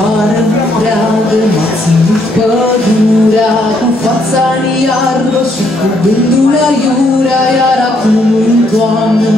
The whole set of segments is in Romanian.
afară vreagă M-a ținut pădurea cu fața în iarbă Și cu gândul la iurea Iar acum în toamnă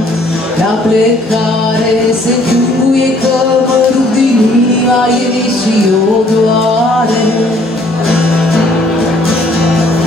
la plecare se chiuie că mă rup din inima ei și o doare.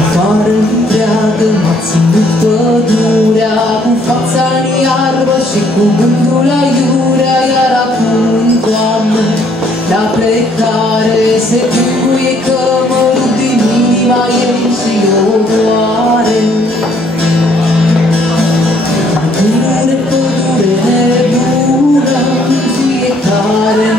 Afară întreagă m-a ținut pădurea Cu fața în iarbă și cu gândul la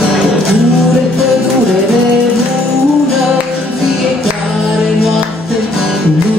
Pădure, pădure de lună noapte cu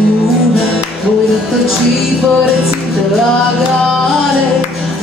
Voi rătăci părețită la gale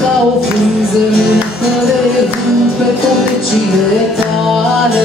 Ca o frunză lunată de vânt Pe potecile tale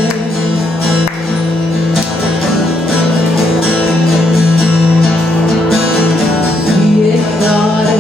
Fiecare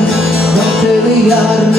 noapte de iarnă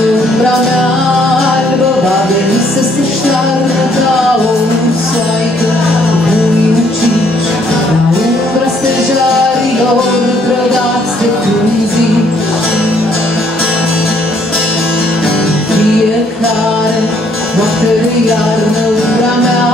Poate de iarnă umbra mea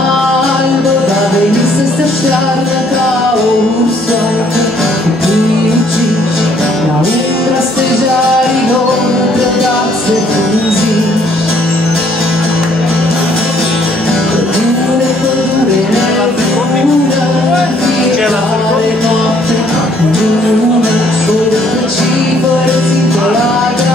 albă Va veni să se ștearnă ca o ursă.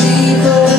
she.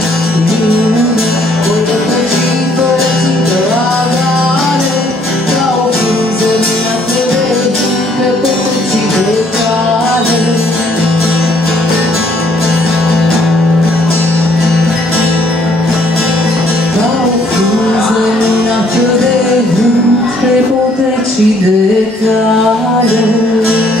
し出たる